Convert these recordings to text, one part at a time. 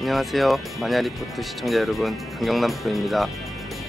안녕하세요. 마냐리포트 시청자 여러분, 강경남 프로입니다.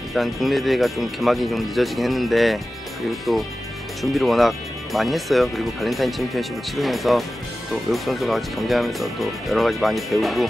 일단 국내 대회가 좀 개막이 좀 늦어지긴 했는데 그리고 또 준비를 워낙 많이 했어요. 그리고 발렌타인 챔피언십을 치르면서 또 외국 선수가 같이 경쟁하면서 또 여러 가지 많이 배우고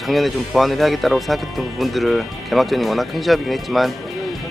작년에 좀 보완을 해야겠다라고 생각했던 부분들을 개막전이 워낙 큰 시합이긴 했지만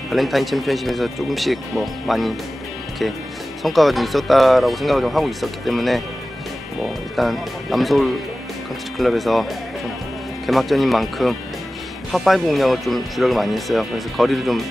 발렌타인 챔피언십에서 조금씩 뭐 많이 이렇게 성과가 좀 있었다라고 생각을 좀 하고 있었기 때문에 뭐 일단 남서울 컨트리 클럽에서 좀 개막전인 만큼 파5 공략을 좀 주력을 많이 했어요. 그래서 거리를 좀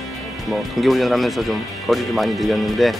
뭐 동계훈련을 하면서 좀 거리를 많이 늘렸는데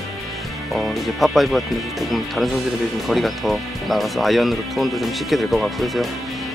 어 이제 파5 같은 데서 조금 다른 선수들에 비해 좀 거리가 더 나가서 아이언으로 two on도 좀 쉽게 될 것 같고 해서요.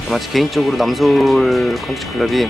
마치 개인적으로 남서울 컨트리 클럽이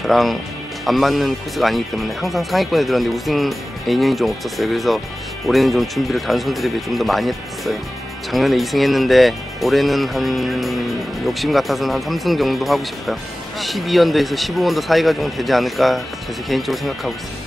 저랑 안 맞는 코스가 아니기 때문에 항상 상위권에 들었는데 우승 인연이 좀 없었어요. 그래서 올해는 좀 준비를 다른 선수들에 비해 좀 더 많이 했어요. 작년에 2승 했는데 올해는 한 욕심 같아서는 한 3승 정도 하고 싶어요. 12연도에서 15원도 사이가 좀 되지 않을까 제 개인적으로 생각하고 있습니다.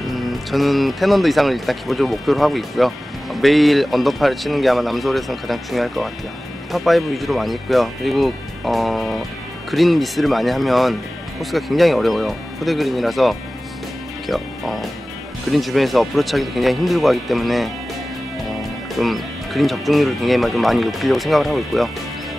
음, 저는 10원도 이상을 일단 기본적으로 목표로 하고 있고요. 매일 언더파를 치는 게 아마 남서울에서는 가장 중요할 것 같아요. 파5 위주로 많이 했고요. 그리고 어, 그린 미스를 많이 하면 코스가 굉장히 어려워요. 포대 그린이라서 이렇게 어, 그린 주변에서 어프로치 하기도 굉장히 힘들고 하기 때문에 어, 좀 그린 적중률을 굉장히 좀 많이 높이려고 생각을 하고 있고요.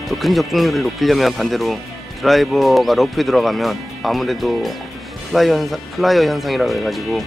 또 그린 적중률을 높이려면 반대로 드라이버가 러프에 들어가면 아무래도 flyer 현상, flyer 현상이라고 해가지고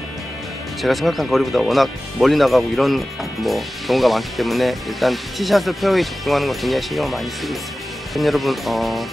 제가 생각한 거리보다 워낙 멀리 나가고 이런 뭐 경우가 많기 때문에 일단 티샷을 페어웨이 적중하는 거 굉장히 신경을 많이 쓰고 있어요. 팬 여러분 어,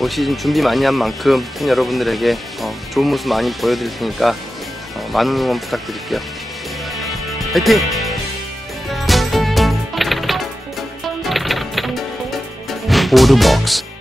올 시즌 준비 많이 한 만큼 팬 여러분들에게 어, 좋은 모습 많이 보여드릴 테니까 어, 많은 응원 부탁드릴게요. 화이팅! Order box.